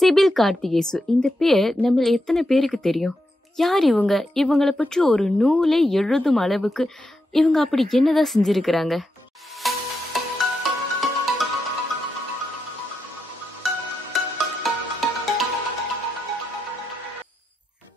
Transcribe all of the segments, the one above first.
சிபில் கார்த்திகேசு இந்த பேர் நம்ம எத்தனை பேருக்கு தெரியும்? யார் இவங்க? இவங்களை பற்றி ஒரு நூலை எழுதும் அளவுக்கு இவங்க அப்படி என்னதான் செஞ்சிருக்கிறாங்க?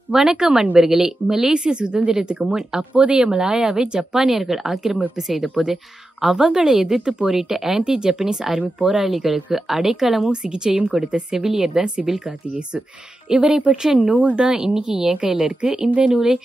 வணக்கம் அன்பர்களே. மலேசிய சுதந்திரத்துக்கு முன் அப்போதைய மலாயாவை ஜப்பானியர்கள் ஆக்கிரமிப்பு செய்த போது அவங்களை எதிர்த்து போரிட்ட ஆன்டி ஜப்பனீஸ் ஆர்மி போராளிகளுக்கு அடைக்கலமும் சிகிச்சையும் கொடுத்த செவிலியர் தான் சிபில் கார்த்திகேசு. இவரை பற்றிய நூல் தான் இன்னைக்கு என் கையில இருக்கு. இந்த நூலை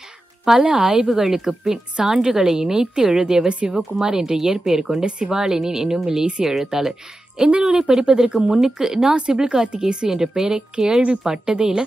பல ஆய்வுகளுக்கு பின் சான்றுகளை இணைத்து எழுதியவர் சிவகுமார் என்ற இயற்பெயர் கொண்ட சிவாலினின் என்னும் மலேசிய எழுத்தாளர். இந்த நூலை படிப்பதற்கு முன்னுக்கு நான் சிபில் கார்த்திகேசு என்ற பெயரை கேள்விப்பட்டதே இல்லை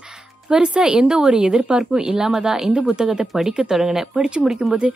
பெருசா எந்த ஒரு எதிர்பார்ப்பும் இல்லாம தான் இந்த புத்தகத்தை படிக்க தொடங்கினேன் படிச்சு முடிக்கும்போது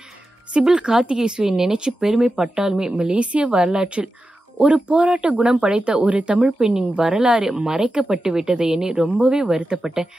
சிபில் கார்த்திகேசுவை நினைச்சு பெருமைப்பட்டாலுமே மலேசிய வரலாற்றில் ஒரு போராட்ட குணம் படைத்த ஒரு தமிழ் பெண்ணின் வரலாறு மறைக்கப்பட்டு விட்டதை எண்ணி ரொம்பவே வருத்தப்பட்டேன்.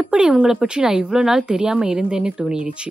எப்படி இவங்களை பற்றி நான் இவ்வளோ நாள் தெரியாம இருந்தேன்னு தோணிடுச்சு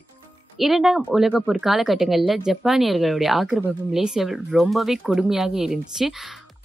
இரண்டாம் உலக போர் காலகட்டங்களில் ஜப்பானியர்களுடைய ஆக்கிரமிப்பு மலேசியாவில் ரொம்பவே கொடுமையாக இருந்துச்சு.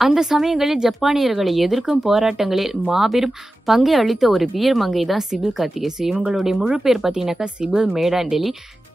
அந்த சமயங்களில் ஜப்பானியர்களை எதிர்க்கும் போராட்டங்களில் மாபெரும் பங்கை அளித்த ஒரு வீர் மங்கை தான் சிபில் கார்த்திகேசு. இவங்களுடைய முழு பேர் பார்த்தீங்கன்னாக்கா சிபில் மேடான் டெல்லி.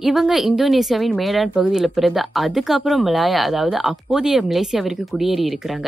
இவங்க இந்தோனேசியாவின் மேடான் பகுதியில் பிறந்த அதுக்கப்புறம் மலாயா அதாவது அப்போதைய மலேசியாவிற்கு குடியேறி இருக்கிறாங்க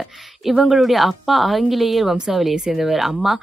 இவங்களுடைய அப்பா ஆங்கிலேயர் வம்சாவளியை சேர்ந்தவர். அம்மா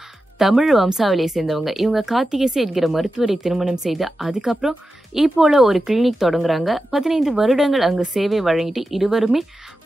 தமிழ் வம்சாவளியை சேர்ந்தவங்க. இவங்க கார்த்திகேசு என்கிற மருத்துவரை திருமணம் செய்து அதுக்கப்புறம் இப்போல ஒரு கிளினிக் தொடங்குறாங்க. பதினைந்து வருடங்கள் அங்கு சேவை வழங்கிட்டு இருவருமே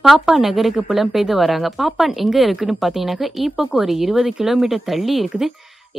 பாப்பான் நகருக்கு புலம்பெய்து வராங்க. பாப்பான் எங்க இருக்குன்னு பாத்தீங்கன்னாக்கா ஈப்போக்கு ஒரு இருபது கிலோமீட்டர் தள்ளி இருக்குது.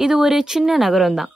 இது ஒரு சின்ன நகரம் தான்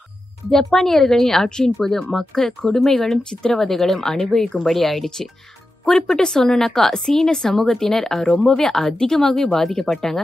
ஜப்பானியர்களின் ஆட்சியின் போது மக்கள் கொடுமைகளும் சித்திரவதைகளும் அனுபவிக்கும்படி ஆயிடுச்சு. குறிப்பிட்டு சொல்லணும்னாக்கா சீன சமூகத்தினர் ரொம்பவே அதிகமாகவே பாதிக்கப்பட்டாங்க.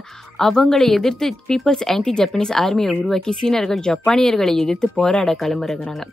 அவங்களை எதிர்த்து பீப்புள்ஸ் ஆன்டி ஜப்பனீஸ் ஆர்மியை உருவாக்கி சீனர்கள் ஜப்பானியர்களை எதிர்த்து போராட கிளம்புறாங்க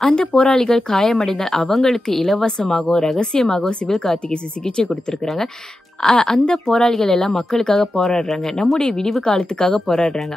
அந்த போராளிகள் காயமடைந்தால் அவங்களுக்கு இலவசமாகவும் ரகசியமாகவும் சிவில் கார்த்திகேசு சிகிச்சை கொடுத்துருக்குறாங்க. அந்த போராளிகள் எல்லாம் மக்களுக்காக போராடுறாங்க. நம்முடைய விடிவு காலத்துக்காக போராடுறாங்க.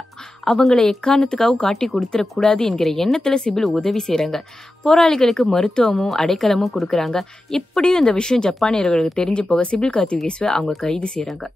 அவங்களை எக்காரணத்துக்காகவும் காட்டி கொடுத்துடக்கூடாது என்கிற எண்ணத்தில் சிபில் உதவி செய்கிறாங்க போராளிகளுக்கு மருத்துவமும் அடைக்கலமும் கொடுக்குறாங்க. இப்படியும் இந்த விஷயம் ஜப்பானியர்களுக்கு தெரிஞ்சு போக சிபில் கார்த்திகேஸ்வை அவங்க கைது செய்கிறாங்க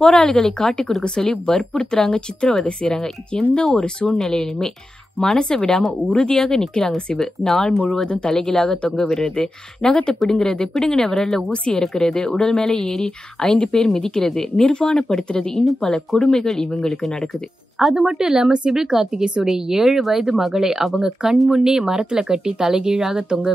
போராளிகளை காட்டி கொடுக்க சொல்லி வற்புறுத்துறாங்க சித்திரவதை செய்கிறாங்க எந்த ஒரு சூழ்நிலையிலுமே மனசை விடாம உறுதியாக நிக்கிறாங்க சிவு நாள் முழுவதும் தலைகீழாக தொங்க விடுறது நகத்தை பிடுங்கிறது பிடுங்கின விரல்ல ஊசி இறக்குறது உடல் மேல ஏறி ஐந்து பேர் மிதிக்கிறது நிர்வாணப்படுத்துறது இன்னும் பல கொடுமைகள் இவங்களுக்கு நடக்குது. அது மட்டும் இல்லாம சிவில் கார்த்திகேசுடைய ஏழு வயது மகளை அவங்க கண் முன்னே மரத்துல கட்டி தலைகீழாக தொங்க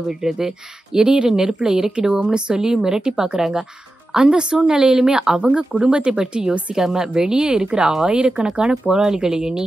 விடுறது எரியிற நெருப்புல இறக்கிடுவோம்னு சொல்லி மிரட்டி பாக்குறாங்க. அந்த சூழ்நிலையிலுமே அவங்க குடும்பத்தை பற்றி யோசிக்காம வெளியே இருக்கிற ஆயிரக்கணக்கான போராளிகளை எண்ணி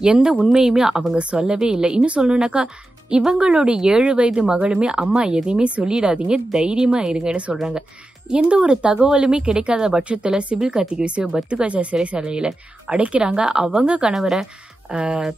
எந்த உண்மையுமே அவங்க சொல்லவே இல்லை. இன்னும் சொல்லணும்னாக்கா இவங்களுடைய ஏழு வயது மகளுமே அம்மா எதையுமே சொல்லிடாதீங்க தைரியமா இருங்கன்னு சொல்றாங்க. எந்த ஒரு தகவலுமே கிடைக்காத பட்சத்துல சிபில் கார்த்திகேசு பத்துகாஜா சிறைசாலையில அடைக்கிறாங்க. அவங்க கணவரை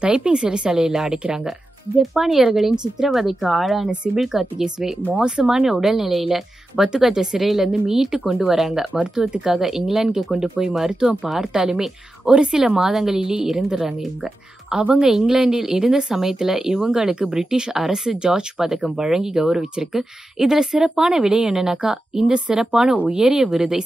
தைப்பிங் சிறைசாலையில அடைக்கிறாங்க. ஜப்பானியர்களின் சித்திரவதைக்கு ஆளான சிபில் கார்த்திகேசுவை மோசமான உடல்நிலையில சிறையில சிறையிலேருந்து மீட்டு கொண்டு வராங்க. மருத்துவத்துக்காக இங்கிலாந்துக்கு கொண்டு போய் மருத்துவம் பார்த்தாலுமே ஒரு சில மாதங்களிலே இறந்துடுறாங்க இவங்க. அவங்க இங்கிலாந்தில் இருந்த சமயத்துல இவங்களுக்கு பிரிட்டிஷ் அரசு ஜார்ஜ் பதக்கம் வழங்கி கௌரவிச்சிருக்கு. இதுல சிறப்பான விடை என்னன்னாக்கா இந்த சிறப்பான உயரிய விருதை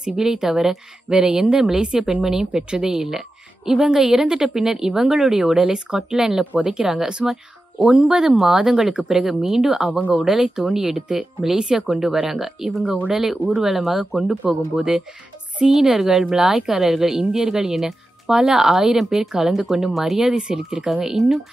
சிவிலை தவிர வேற எந்த மலேசிய பெண்மணியும் பெற்றதே இல்லை. இவங்க இறந்துட்ட பின்னர் இவங்களுடைய உடலை ஸ்காட்லாண்ட்ல புதைக்கிறாங்க. சுமார் ஒன்பது மாதங்களுக்கு பிறகு மீண்டும் அவங்க உடலை தோண்டி எடுத்து மலேசியா கொண்டு வராங்க. இவங்க உடலை ஊர்வலமாக கொண்டு போகும்போது சீனர்கள் மலாய்க்காரர்கள் இந்தியர்கள் என பல ஆயிரம் பேர் கலந்து கொண்டு மரியாதை செலுத்தியிருக்காங்க. இன்னும்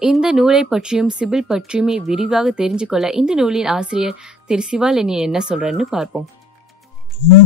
இந்த நூலை பற்றியும் சிபில் பற்றியுமே விரிவாக தெரிஞ்சு கொள்ள இந்த நூலின் ஆசிரியர் திரு சிவாலினி என்ன சொல்றாருன்னு பார்ப்போம்.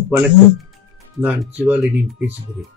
வணக்கம். நான் சிவாலினி பேசுகிறேன்.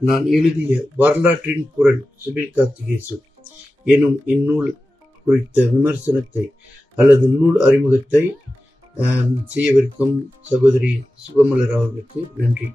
நான் எழுதிய வரலாற்றின் குரல் சிபில் கார்த்திகேசன். எனும் இந்நூல் குறித்த விமர்சனத்தை அல்லது நூல் அறிமுகத்தை செய்யவிருக்கும் சகோதரி சுகமலர் அவர்களுக்கு நன்றி.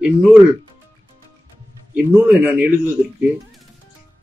இந்நூல் இந்நூலை நான் எழுதுவதற்கு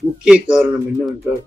முக்கிய காரணம் என்னவென்றால்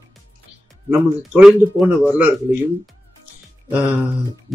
நமது தொலைந்து போன வரலாறுகளையும்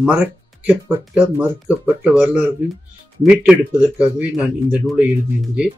மறக்கப்பட்ட மறுக்கப்பட்ட வரலாறுகளையும் மீட்டெடுப்பதற்காகவே நான் இந்த நூலை எழுதியிருந்தேன்.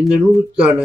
இந்த நூலுக்கான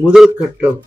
முதல் கட்டம்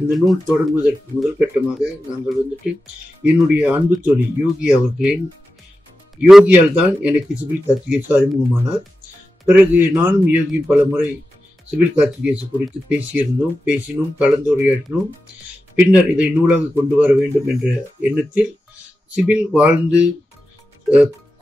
இந்த நூல் தொடங்குவதற்கு முதல் கட்டமாக நாங்கள் வந்துட்டு என்னுடைய அன்பு தொழில் யோகி அவர்களின் யோகியால் தான் எனக்கு சிவில் கார்த்திகேசு அறிமுகமானார். பிறகு நானும் யோகியும் பல முறை சிவில் கார்த்திகேசு குறித்து பேசியிருந்தோம் பேசினோம் கலந்துரையாடினோம். பின்னர் இதை நூலாக கொண்டு வர வேண்டும் என்ற எண்ணத்தில் சிவில் வாழ்ந்து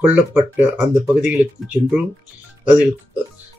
கொல்லப்பட்ட அந்த பகுதிகளுக்கு சென்றோம். அதில்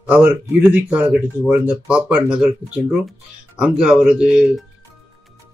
அவர் இறுதி காலகட்டத்தில் வாழ்ந்த பாப்பான் நகருக்கு சென்றோம். அங்கு அவரது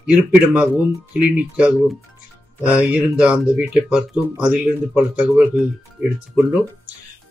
இருப்பிடமாகவும் கிளினிக்காகவும் இருந்த அந்த வீட்டை பார்த்தோம். அதிலிருந்து பல தகவல்கள் எடுத்துக்கொண்டோம்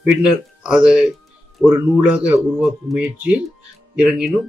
பின்னர் அதை ஒரு நூலாக உருவாக்கும் முயற்சியில் இறங்கினோம்.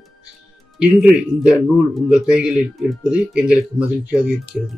இன்று இந்த நூல் உங்கள் கைகளில் இருப்பது எங்களுக்கு மகிழ்ச்சியாக இருக்கிறது.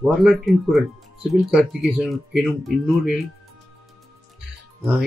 வரலாற்றின் குரல் சிவில் கார்த்திகேசன் எனும் இந்நூலில்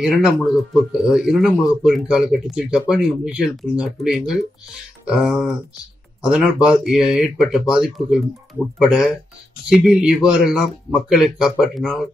இரண்டாம் உலகப் போர் இரண்டாம் உலகப் போரின் காலகட்டத்தில் ஜப்பானிய மலேசியாவில் புரிந்த அட்டுழியங்கள் அதனால் பா ஏற்பட்ட பாதிப்புகள் உட்பட சிவில் எவ்வாறெல்லாம் மக்களை காப்பாற்றினால்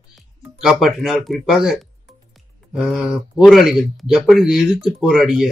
காப்பாற்றினால் குறிப்பாக போராளிகள் ஜப்பானில் எதிர்த்து போராடிய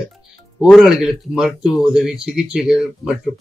போராளிகளுக்கு மருத்துவ உதவி சிகிச்சைகள் மற்றும்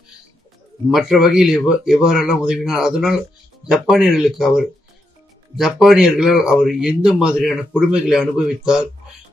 மற்ற வகையில் எவ்வ- எவ்வாறெல்லாம் உதவினார் அதனால் ஜப்பானியர்களுக்கு அவர் ஜப்பானியர்களால் அவர் எந்த மாதிரியான கொடுமைகளை அனுபவித்தார்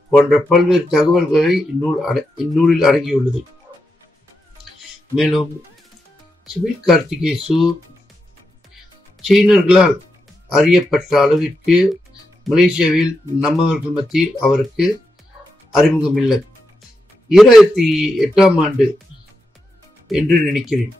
போன்ற பல்வேறு தகவல்களை இந்நூல் அட- இந்நூலில் அடங்கியுள்ளது. மேலும் சிவில் கார்த்திகேசு சீனர்களால் அறியப்பட்ட அளவிற்கு மலேசியாவில் நம்மவர்கள் மத்தியில் அவருக்கு அறிமுகம் இல்லை ஈராயிரத்தி எட்டாம் ஆண்டு என்று நினைக்கிறேன்.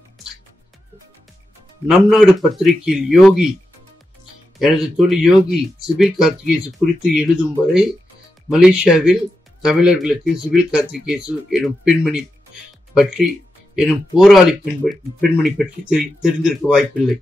நம் நாடு பத்திரிகையில் யோகி எனது தொழில் யோகி சிவில் கார்த்திகேசு குறித்து எழுதும் வரை மலேசியாவில் தமிழர்களுக்கு சிவில் கார்த்திகேசு எனும் பெண்மணி பற்றி எனும் போராளி பெண் பெண்மணி பற்றி தெரி- தெரிந்திருக்க வாய்ப்பில்லை.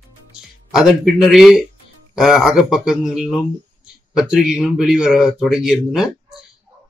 அதன் பின்னரே அகப்பக்கங்களிலும் பத்திரிகைகளும் வெளிவர தொடங்கியிருந்தன.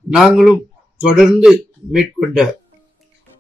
நாங்களும் தொடர்ந்து மேற்கொண்ட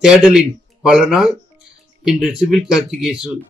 தேடலின் பலனால் இன்று சிவில் கார்த்திகேசு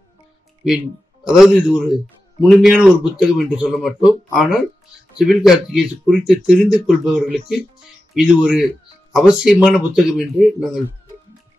அதாவது இது ஒரு முழுமையான ஒரு புத்தகம் என்று சொல்ல மாட்டோம். ஆனால் சிவில் கார்த்திகேசு குறித்து தெரிந்து கொள்பவர்களுக்கு இது ஒரு அவசியமான புத்தகம் என்று நாங்கள்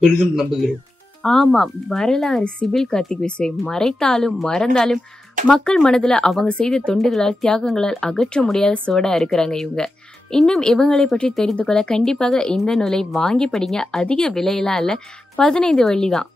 பெரிதும் நம்புகிறோம். ஆமாம் வரலாறு சிவில் கார்த்திகேசை மறைத்தாலும் மறந்தாலும் மக்கள் மனதுல அவங்க செய்த தொண்டுகளால் தியாகங்களால் அகற்ற முடியாத சுவடா இருக்கிறாங்க இவங்க. இன்னும் இவங்களை பற்றி தெரிந்து கொள்ள கண்டிப்பாக இந்த நூலை வாங்கி படிங்க. அதிக விலையெல்லாம் இல்ல பதினைந்து வழி தான்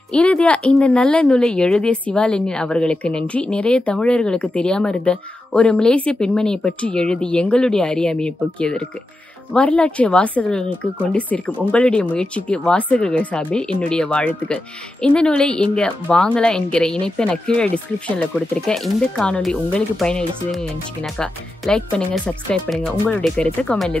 இறுதியா இந்த நல்ல நூலை எழுதிய சிவாலெனின் அவர்களுக்கு நன்றி. நிறைய தமிழர்களுக்கு தெரியாம இருந்த ஒரு மலேசிய பெண்மணியை பற்றி எழுதி எங்களுடைய அறியாமையை போக்கியதற்கு. வரலாற்றை வாசகர்களுக்கு கொண்டு சேர்க்கும் உங்களுடைய முயற்சிக்கு வாசகர்கள் சார்பில் என்னுடைய வாழ்த்துக்கள். இந்த நூலை எங்க வாங்கலாம் என்கிற இணைப்பை நான் கீழே டிஸ்கிரிப்ஷன்ல கொடுத்துருக்கேன். இந்த காணொளி உங்களுக்கு பயனளிச்சதுன்னு நினைச்சீங்கன்னாக்கா லைக் பண்ணுங்க சப்ஸ்கிரைப் பண்ணுங்க. உங்களுடைய கருத்தை கமெண்ட்ல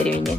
தெரிவிங்க.